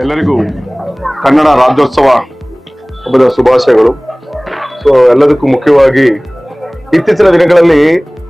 ಎಲ್ಲರಿಗೂ ಕನ್ನಡ ರಾಜ್ಯೋತ್ಸವ ಹಬ್ಬದ ಶುಭಾಶಯಗಳು. ಸೊ ಎಲ್ಲದಕ್ಕೂ ಮುಖ್ಯವಾಗಿ ಇತ್ತೀಚಿನ ದಿನಗಳಲ್ಲಿ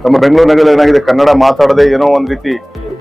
ನಮ್ಮ ಬೆಂಗಳೂರು ನಗರದಲ್ಲಿ ಏನಾಗಿದೆ, ಕನ್ನಡ ಮಾತಾಡದೆ ಏನೋ ಒಂದ್ ರೀತಿ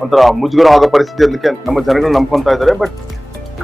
ಒಂಥರ ಮುಜುಗರ ಆಗೋ ಪರಿಸ್ಥಿತಿ ಅದಕ್ಕೆ ನಮ್ಮ ಜನಗಳು ನಂಬ್ಕೊಂತಾ ಇದ್ದಾರೆ. ಬಟ್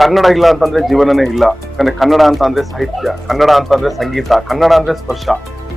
ಕನ್ನಡ ಇಲ್ಲ ಅಂತಂದ್ರೆ ಜೀವನನೇ ಇಲ್ಲ. ಯಾಕಂದ್ರೆ ಕನ್ನಡ ಅಂತ ಅಂದ್ರೆ ಸಾಹಿತ್ಯ, ಕನ್ನಡ ಅಂತ ಅಂದ್ರೆ ಸಂಗೀತ, ಕನ್ನಡ ಅಂದ್ರೆ ಸ್ಪರ್ಶ,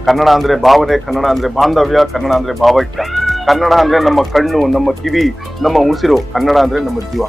ಕನ್ನಡ ಅಂದ್ರೆ ಭಾವನೆ, ಕನ್ನಡ ಅಂದ್ರೆ ಬಾಂಧವ್ಯ, ಕನ್ನಡ ಅಂದ್ರೆ ಭಾವೈಕ್ಯ, ಕನ್ನಡ ಅಂದ್ರೆ ನಮ್ಮ ಕಣ್ಣು, ನಮ್ಮ ಕಿವಿ, ನಮ್ಮ ಉಸಿರು, ಕನ್ನಡ ಅಂದ್ರೆ ನಮ್ಮ ಜೀವ.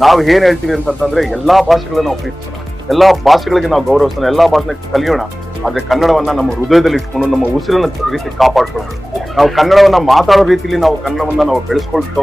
ನಾವು ಏನ್ ಹೇಳ್ತೀವಿ ಅಂತಂದ್ರೆ ಎಲ್ಲಾ ಭಾಷೆಗಳನ್ನ ನಾವು ಪ್ರೀತಿಸೋಣ. ಎಲ್ಲಾ ಭಾಷೆಗಳಿಗೆ ನಾವು ಗೌರವಿಸೋಣ. ಎಲ್ಲಾ ಭಾಷೆನ ಕಲಿಯೋಣ. ಆದ್ರೆ ಕನ್ನಡವನ್ನ ನಮ್ಮ ಹೃದಯದಲ್ಲಿ ಇಟ್ಕೊಂಡು, ನಮ್ಮ ಉಸಿರನ್ನ ರೀತಿ ಕಾಪಾಡ್ಕೊಳ್ಳೋಣ. ನಾವು ಕನ್ನಡವನ್ನ ಮಾತಾಡೋ ರೀತಿಲಿ ನಾವು ಕನ್ನಡವನ್ನ ನಾವು ಬೆಳೆಸ್ಕೊಳ್ತಾ,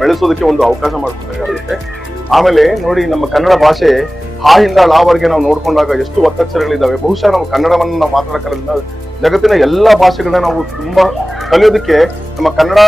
ಬೆಳೆಸೋದಕ್ಕೆ ಒಂದು ಅವಕಾಶ ಮಾಡ್ಕೊಬೇಕಾಗುತ್ತೆ. ಆಮೇಲೆ ನೋಡಿ, ನಮ್ಮ ಕನ್ನಡ ಭಾಷೆ ಹಾಯಿಂದ ಲಾವರೆಗೆ ನಾವು ನೋಡ್ಕೊಂಡಾಗ ಎಷ್ಟು ಒತ್ತಕ್ಷರಗಳಿದ್ದಾವೆ. ಬಹುಶಃ ನಾವು ಕನ್ನಡವನ್ನ ನಾವು ಜಗತ್ತಿನ ಎಲ್ಲಾ ಭಾಷೆಗಳನ್ನ ನಾವು ತುಂಬಾ ಕಲಿಯೋದಕ್ಕೆ ನಮ್ಮ ಕನ್ನಡ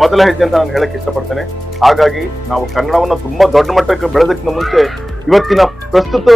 ಮೊದಲ ಹೆಜ್ಜೆ ಅಂತ ನಾನು ಹೇಳಕ್ ಇಷ್ಟಪಡ್ತೇನೆ. ಹಾಗಾಗಿ ನಾವು ಕನ್ನಡವನ್ನ ತುಂಬಾ ದೊಡ್ಡ ಮಟ್ಟಕ್ಕೆ ಬೆಳೆದಕ್ಕಿಂತ ಮುಂಚೆ ಇವತ್ತಿನ ಪ್ರಸ್ತುತ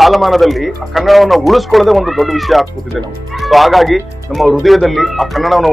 ಕಾಲಮಾನದಲ್ಲಿ ಆ ಕನ್ನಡವನ್ನ ಉಳಿಸ್ಕೊಳ್ಳದೆ ಒಂದು ದೊಡ್ಡ ವಿಷಯ ಆಗ್ಬಿಟ್ಟಿದೆ ನಾವು ಸೊ ಹಾಗಾಗಿ ನಮ್ಮ ಹೃದಯದಲ್ಲಿ ಆ ಕನ್ನಡವನ್ನು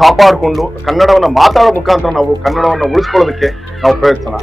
ಕಾಪಾಡಿಕೊಂಡು ಕನ್ನಡವನ್ನ ಮಾತಾಡೋ ಮುಖಾಂತರ ನಾವು ಕನ್ನಡವನ್ನ ಉಳಿಸ್ಕೊಳ್ಳೋದಕ್ಕೆ ನಾವು ಪ್ರಯತ್ನ.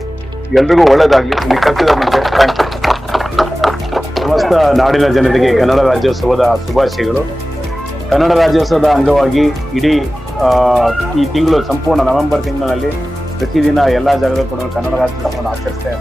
ಎಲ್ರಿಗೂ ಒಳ್ಳೇದಾಗ್ಲಿ. ಇಲ್ಲಿ ಕಲ್ತಿದ ನಮಗೆ ಥ್ಯಾಂಕ್ ಯು ಸಮಸ್ತ ನಾಡಿನ ಜನತೆಗೆ ಕನ್ನಡ ರಾಜ್ಯೋತ್ಸವದ ಶುಭಾಶಯಗಳು. ಕನ್ನಡ ರಾಜ್ಯೋತ್ಸವದ ಅಂಗವಾಗಿ ಇಡೀ ಈ ತಿಂಗಳು ಸಂಪೂರ್ಣ ನವೆಂಬರ್ ತಿಂಗಳಲ್ಲಿ ಪ್ರತಿದಿನ ಎಲ್ಲ ಜಾಗದಲ್ಲೂ ಕೂಡ ಕನ್ನಡ ರಾಜ್ಯೋತ್ಸವವನ್ನು ಆಚರಿಸ್ತಾ,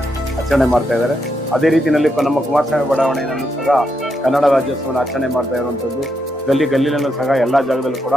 ಆಚರಣೆ ಮಾಡ್ತಾ ಇದ್ದಾರೆ. ಅದೇ ರೀತಿಯಲ್ಲಿ ನಮ್ಮ ಕುಮಾರಸ್ವಾಮಿ ಬಡಾವಣೆಯಲ್ಲೂ ಸಹ ಕನ್ನಡ ರಾಜ್ಯೋತ್ಸವವನ್ನು ಆಚರಣೆ ಮಾಡ್ತಾ ಇರುವಂಥದ್ದು. ಗಲ್ಲಿ ಗಲ್ಲಿನಲ್ಲೂ ಸಹ ಎಲ್ಲ ಜಾಗದಲ್ಲೂ ಕೂಡ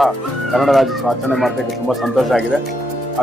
ಕನ್ನಡ ರಾಜ್ಯೋತ್ಸವ ಆಚರಣೆ ಮಾಡ್ತಾ ತುಂಬ ಸಂತೋಷ ಆಗಿದೆ.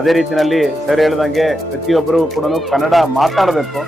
ಅದೇ ರೀತಿಯಲ್ಲಿ ಸರ್ ಹೇಳ್ದಂಗೆ ಪ್ರತಿಯೊಬ್ಬರೂ ಕೂಡ ಕನ್ನಡ ಮಾತಾಡಬೇಕು,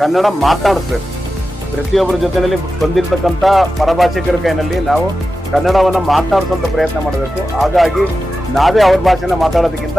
ಕನ್ನಡ ಮಾತಾಡಿಸ್ಬೇಕು. ಪ್ರತಿಯೊಬ್ಬರ ಜೊತೆಯಲ್ಲಿ ಬಂದಿರತಕ್ಕಂಥ ಪರಭಾಷಿಕರ ಕೈನಲ್ಲಿ ನಾವು ಕನ್ನಡವನ್ನ ಮಾತಾಡಿಸುವಂತ ಪ್ರಯತ್ನ ಮಾಡಬೇಕು. ಹಾಗಾಗಿ ನಾವೇ ಅವ್ರ ಭಾಷೆನ ಮಾತಾಡೋದಕ್ಕಿಂತ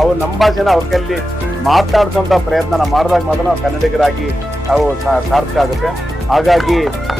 ಅವ್ರು ನಮ್ಮ ಭಾಷೆನ ಅವ್ರ ಕೈಯಲ್ಲಿ ಮಾತಾಡಿಸುವಂತ ಪ್ರಯತ್ನ ಮಾಡಿದಾಗ ಮಾತ್ರ ನಾವು ಕನ್ನಡಿಗರಾಗಿ ನಾವು ಸಾರ್ಥಕ ಆಗುತ್ತೆ. ಹಾಗಾಗಿ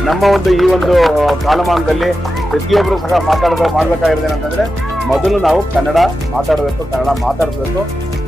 ನಮ್ಮ ಒಂದು ಈ ಒಂದು ಕಾಲಮಾನದಲ್ಲಿ ಪ್ರತಿಯೊಬ್ಬರು ಸಹ ಮಾತಾಡೋದು ಮಾಡ್ಬೇಕಾಗಿರೋದು ಏನಂತಂದ್ರೆ ಮೊದಲು ನಾವು ಕನ್ನಡ ಮಾತಾಡಬೇಕು, ಕನ್ನಡ ಮಾತಾಡಿಸ್ಬೇಕು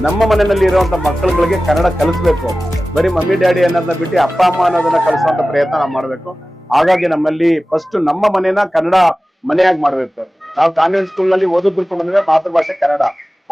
ನಮ್ಮ ಮನೆಯಲ್ಲಿ ಇರುವಂತ ಮಕ್ಕಳುಗಳಿಗೆ ಕನ್ನಡ ಕಲಿಸ್ಬೇಕು. ಬರೀ ಮಮ್ಮಿ, ಡ್ಯಾಡಿ ಅನ್ನೋದನ್ನ ಬಿಟ್ಟು ಅಪ್ಪ, ಅಮ್ಮ ಅನ್ನೋದನ್ನ ಕಲಿಸುವಂತ ಪ್ರಯತ್ನ ನಾವು ಮಾಡಬೇಕು. ಹಾಗಾಗಿ ನಮ್ಮಲ್ಲಿ ಫಸ್ಟ್ ನಮ್ಮ ಮನೇನ ಕನ್ನಡ ಮನೆಯಾಗಿ ಮಾಡ್ಬೇಕು. ನಾವು ಕಾನ್ವೆಂಟ್ ಸ್ಕೂಲ್ನಲ್ಲಿ ಓದೋದ್ ಬಿಟ್ಕೊಂಡು ಬಂದ್ರೆ ಮಾತೃಭಾಷೆ ಕನ್ನಡ.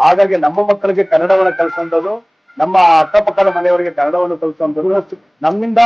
ಹಾಗಾಗಿ ನಮ್ಮ ಮಕ್ಕಳಿಗೆ ಕನ್ನಡವನ್ನ ಕಲಿಸುವಂತದ್ದು ನಮ್ಮ ಅಕ್ಕಪಕ್ಕದ ಮನೆಯವರಿಗೆ ಕನ್ನಡವನ್ನು ಕಲಿಸುವಂತದ್ದು ನಮ್ಮಿಂದ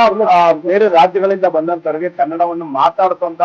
ಬೇರೆ ರಾಜ್ಯಗಳಿಂದ ಬಂದಂತವರಿಗೆ ಕನ್ನಡವನ್ನು ಮಾತಾಡ್ತಂತ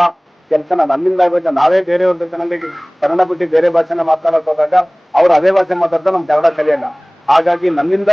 ಕೆಲಸ ನಮ್ಮಿಂದ ನಾವೇ ಬೇರೆಯವ್ರ ಜನರಿಗೆ ಕನ್ನಡ ಬಿಟ್ಟು ಬೇರೆ ಭಾಷೆನ ಮಾತಾಡಕ್ ಹೋದಾಗ ಅವ್ರು ಅದೇ ಭಾಷೆ ಮಾತಾಡ್ತಾ ನಮ್ ಕನ್ನಡ ಕಲಿಯಲ್ಲ. ಹಾಗಾಗಿ ನಮ್ಮಿಂದ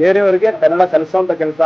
ಬೇರೆಯವರಿಗೆ ಕನ್ನಡ ಕಲಿಸುವಂತ ಕೆಲಸ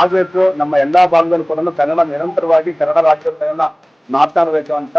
ಆಗ್ಬೇಕು. ನಮ್ಮ ಎಲ್ಲಾ ಭಾಗದಲ್ಲೂ ಕೂಡ ಕನ್ನಡ ನಿರಂತರವಾಗಿ ಕನ್ನಡ ರಾಜ್ಯೋತ್ಸವನ ಮಾತಾಡಬೇಕು ಅಂತ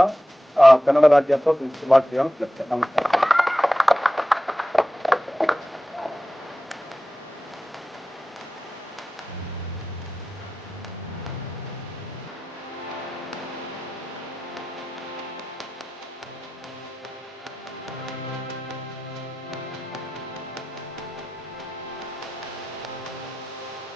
ಕನ್ನಡ ರಾಜ್ಯೋತ್ಸವ ಶುಭಾಶಯವನ್ನು ತಿಳಿಸ್ತೇನೆ ನಮಸ್ಕಾರ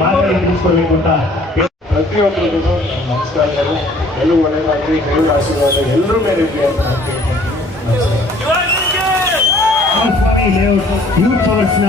ಮಾತಾಡಿಸ್ಕೋಬೇಕು ಅಂತ ಎಲ್ಲರೂ ಒಳ್ಳೆಯದಾಗಲಿ ಎಲ್ಲರೂ ಮೇಲೆ ಅಂತ. ಸ್ವಾಮಿ ಯೂತ್ ಪವರ್ಸ್ನ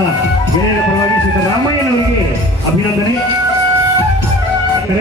ಬೇರೆ ಪರವಾಗಿ ಸಿದ್ದರಾಮಯ್ಯನವರಿಗೆ ಅಭಿನಂದನೆ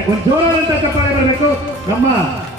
ಒಂದು ಜೋರಾದಂತ ಚಪ್ಪಾಳೆ ಬರಬೇಕು ನಮ್ಮ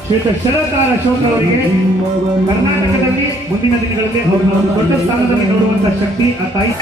ಶ್ರೀಯುತ ಶರತಾರ ಅವರಿಗೆ ಕರ್ನಾಟಕದಲ್ಲಿ ಮುಂದಿನ ದಿನಗಳಲ್ಲಿ ಅವ್ರನ್ನ ದೊಡ್ಡ ಸ್ಥಾನದಲ್ಲಿ ನೋಡುವಂತ ಶಕ್ತಿ ಆ ತಾಯಿ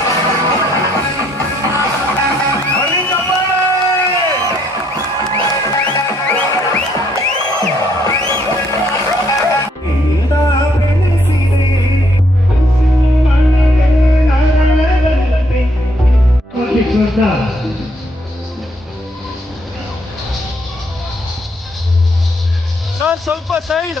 ಸ್ವಲ್ಪ ಸೈಡ್.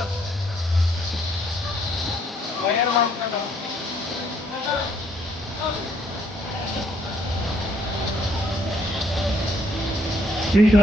ಶ್ರೀಯುತ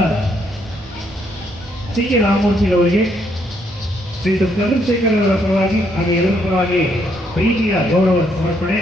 ಸಿ ಕೆ ರಾಮಮೂರ್ತಿ ಅವರಿಗೆ ಶ್ರೀ ಚಂದ್ರಶೇಖರ್ ಅವರ ಪರವಾಗಿ ಹಾಗೆ ಎಲ್ಲರ ಪರವಾಗಿ ಪ್ರೀತಿಯ ಗೌರವ ಸಮರ್ಪಣೆ.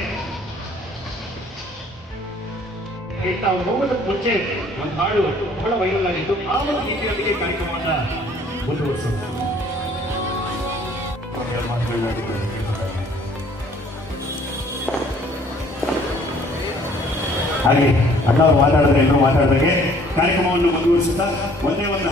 ತಾವು ಹೋಗೋದಕ್ಕೆ ಮುಂಚೆ ಒಂದು ಹಾಡು ಬಹಳ ವೈರಲ್ ಆಗಿತ್ತು ಆ ಒಂದು ರೀತಿಯೊಂದಿಗೆ ಕಾರ್ಯಕ್ರಮವನ್ನು ಮುಂದುವರಿಸೋದು ಹಾಗೆ ಅಣ್ಣ ಅವರು ಮಾತಾಡಿದ್ರೆ, ಇನ್ನೂ ಮಾತಾಡಿದಾಗೆ ಕಾರ್ಯಕ್ರಮವನ್ನು ಮುಂದುವರಿಸುತ್ತಾ ಒಂದೇ ಒಂದು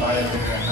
ತಾಯಂದಿರಿಗೆ ಅಣ್ಣ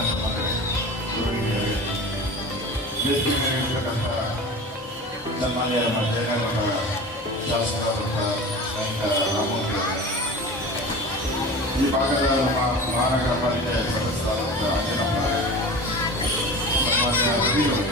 ಸನ್ಮಾನ್ಯ ನಮ್ಮ ಜಯನಗರದ ಶಾಸಕರಾದಂಥ ಅವರೇ ಈ ಭಾಗದ ನಮ್ಮ ಮಹಾನಗರ ಪಾಲಿಕೆ ಸದಸ್ಯರಾದಂಥ ಅಂಜನಮ್ಮ ಅವರೇ, ಸನ್ಮಾನ್ಯ ರವಿ ಅವರೇ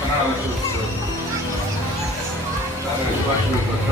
ಕನ್ನಡ ರಾಜ್ಯೋತ್ಸವ ನಾನು ವಿಶ್ವಾಸಗಳು ಗೊತ್ತ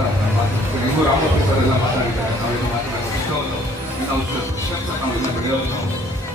ನೀವು ರಾಮಮೂರ್ತಿ ಸರ್ ಎಲ್ಲ ಮಾತಾಡಿದ್ದಾರೆ ನಾವೇನು ಮಾತಾಡೋದು ಇಷ್ಟೊಂದು ನಾವು ಶಕ್ತಿ ನಾವು ಇನ್ನು ಬೆಳೆಯೋದು ನಾವು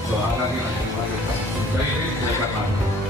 ಸೊ ಹಾಗಾಗಿ ನಾನು ಮಾಡಿರ್ತಾರೆ